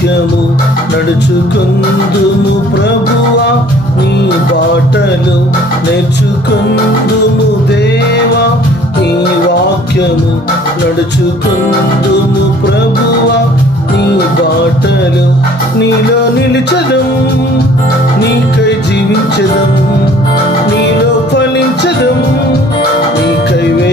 నడుచుకుందుము వాక్యము నడుచుకుందుము ప్రభువా నీ బాటలు నేర్చుకుందుము దేవా. నీ వాక్యము నడుచుకుందుము ప్రభువా నీ బాటలు నీలో నిలిచదం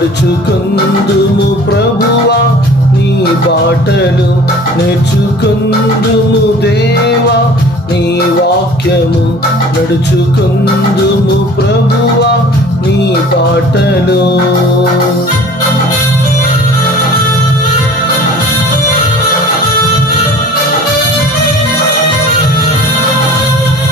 నడుచుకుందుము ప్రభువా నీ బాటలు నేర్చుకుందుము దేవా నీ వాక్యము నడుచుకుందుము ప్రభువా నీ బాటలు.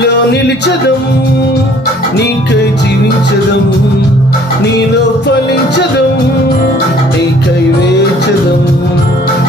నీలో నిలిచదం నీకై జీవించదం నీలో ఫలించదం నీకై వేచదం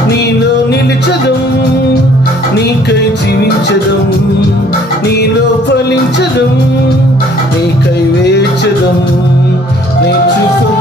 నీలో నిలిచదం నీకై జీవించదం నీలో ఫలించదం నీకై వేచదం నేర్చుకుందు మహోన్నతుడవు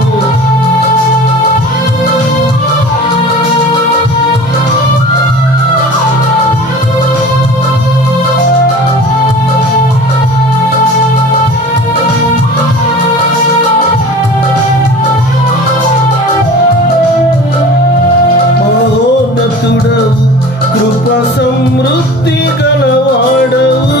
సమృద్ధి గలవాడవు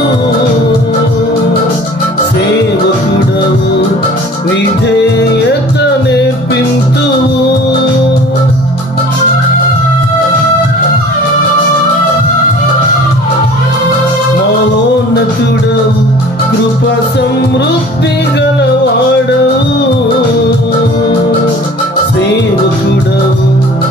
సేవకుడవు విధేయత నేర్పింతు మహోన్నతుడవు కృప సమృద్ధి గలవాడవు.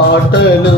మాటలు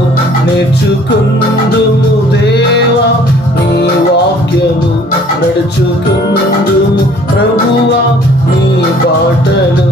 నేర్చుకుందుము దేవా నీ వాక్యము నడుచుకుందుము ప్రభువా నీ బాటలు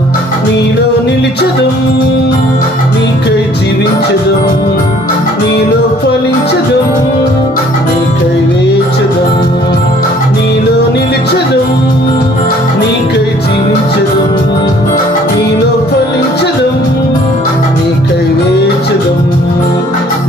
నీలో నిలిచదు నీకై జీవించదు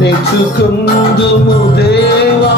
నెచ్చుకుందుము దేవా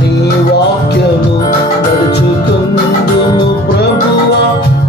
నీ వాక్యము నడుచుకుందుము ప్రభువా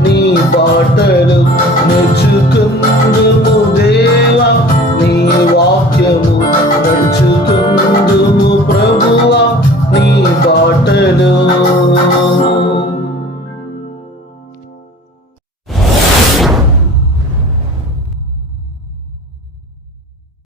నీ పాటలు నెచ్చుకుందుము దేవా నీ వాక్యము నడుచుకుందుము ప్రభువా నీ పాటలు